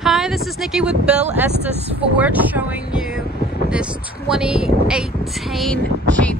Hi, this is Nikki with Bill Estes Ford showing you this 2018 Jeep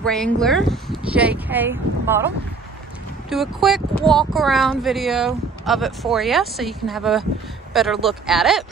Wrangler JK model. Do a quick walk around video of it for you so you can have a better look at it.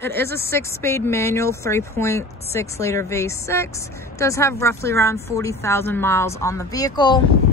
It is a six-speed manual 3.6 liter V6. Does have roughly around 40,000 miles on the vehicle.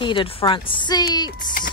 Heated front seats.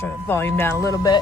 Turn the volume down a little bit.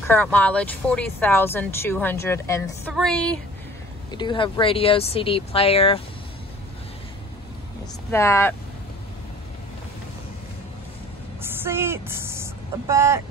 Current mileage 40,203. You do have radio, CD player. Is that. Seats, the back.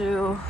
Do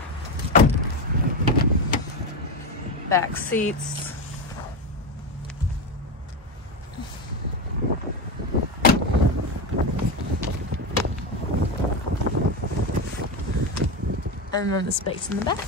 back seats. And then the space in the back.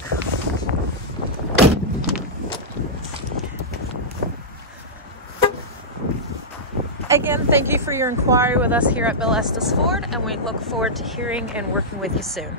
Again, thank you for your inquiry with us here at Bill Estes Ford, and we look forward to hearing and working with you soon.